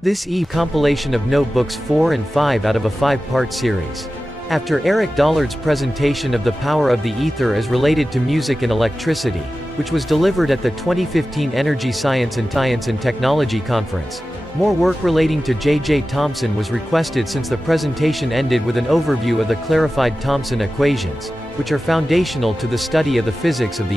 This E compilation of notebooks 4 and 5 out of a 5-part series. After Eric Dollard's presentation of the power of the ether as related to music and electricity, which was delivered at the 2015 Energy Science and Science and Technology Conference, more work relating to J.J. Thomson was requested since the presentation ended with an overview of the clarified Thomson equations, which are foundational to the study of the physics of the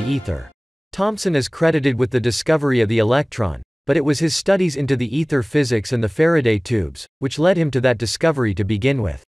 ether. Thomson is credited with the discovery of the electron, but it was his studies into the ether physics and the Faraday tubes, which led him to that discovery to begin with.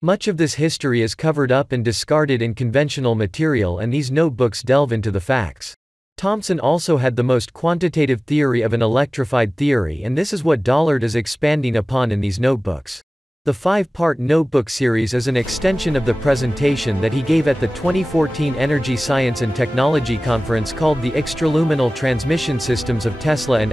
Much of this history is covered up and discarded in conventional material and these notebooks delve into the facts. Thomson also had the most quantitative theory of an electrified theory and this is what Dollard is expanding upon in these notebooks. The five-part notebook series is an extension of the presentation that he gave at the 2014 Energy Science and Technology Conference called The Extraluminal Transmission Systems of Tesla and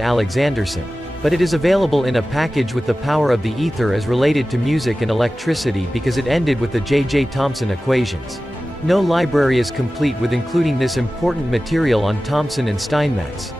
Alexanderson but it is available in a package with the power of the ether as related to music and electricity because it ended with the J.J. Thomson equations. No library is complete with including this important material on Thomson and Steinmetz.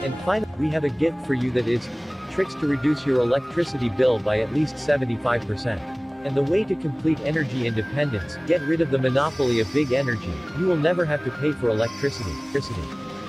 And finally, we have a gift for you that is, tricks to reduce your electricity bill by at least 75%. And the way to complete energy independence, get rid of the monopoly of big energy, you will never have to pay for electricity. electricity.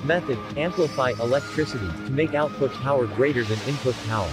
Method, amplify electricity, to make output power greater than input power.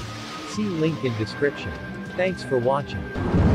See link in description. Thanks for watching.